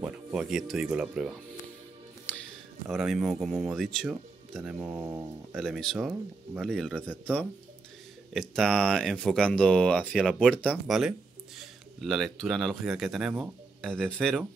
Bueno, pues aquí estoy con la prueba. Ahora mismo, como hemos dicho, tenemos el emisor, ¿vale? Y el receptor. Está enfocando hacia la puerta, ¿vale? La lectura analógica que tenemos es de cero,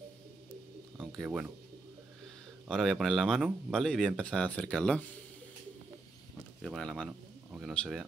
aunque bueno. Ahora voy a poner la mano, ¿vale? Y voy a empezar a acercarla. voy a poner la mano, aunque no se vea.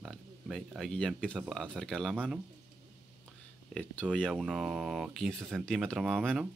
Vale, ¿veis? Aquí ya empiezo a acercar la mano. Estoy a unos 15 centímetros más o menos.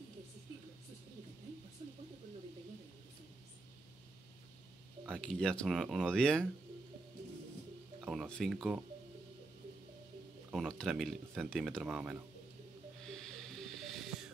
Aquí ya está unos, 10, a unos 5, a unos 3 centímetros más o menos.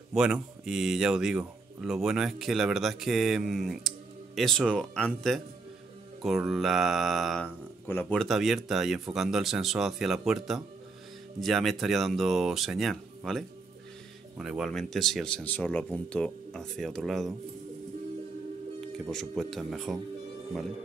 Bueno, y ya os digo, lo bueno es que la verdad es que mm, eso antes, con la, con la puerta abierta y enfocando el sensor hacia la puerta, ya me estaría dando señal, ¿vale? Bueno, igualmente si el sensor lo apunto hacia otro lado, que por supuesto es mejor, ¿vale?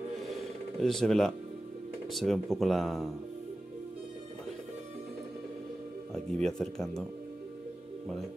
se ve la se ve un poco la aquí voy acercando, ¿vale?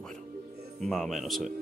Bueno, más o menos se ve.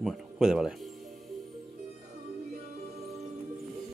Bueno, puede valer.